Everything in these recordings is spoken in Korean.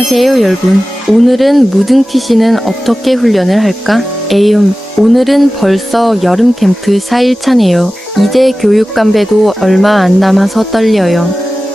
안녕하세요 여러분. 오늘은 무등티시는 어떻게 훈련을 할까? 에휴 오늘은 벌써 여름 캠프 4일차네요. 이제 교육감배도 얼마 안 남아서 떨려요.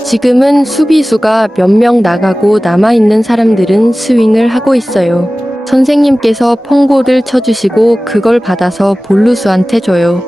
지금은 수비수가 몇 명 나가고 남아있는 사람들은 스윙을 하고 있어요. 선생님께서 펑고를 쳐주시고 그걸 받아서 볼루수한테 줘요.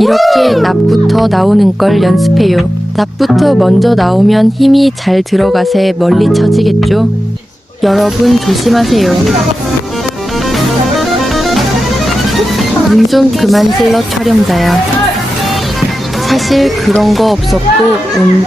이렇게 납부터 나오는 걸 연습해요. 납부터 먼저 나오면 힘이 잘 들어가세 멀리 쳐지겠죠? 여러분 조심하세요. 눈 좀 그만 찔러 촬영자야. 사실 그런 거 없었고, 음,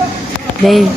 네,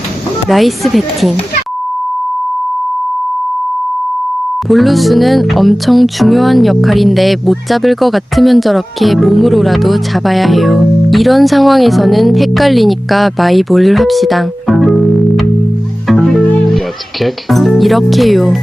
나이스 배팅. 볼루스는 엄청 중요한 역할인데 못 잡을 것 같으면 저렇게 몸으로라도 잡아야 해요. 이런 상황에서는 헷갈리니까 마이볼을 합시다. 이렇게요.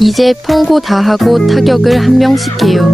이제 펑고 다 하고 타격을 한 명씩 해요.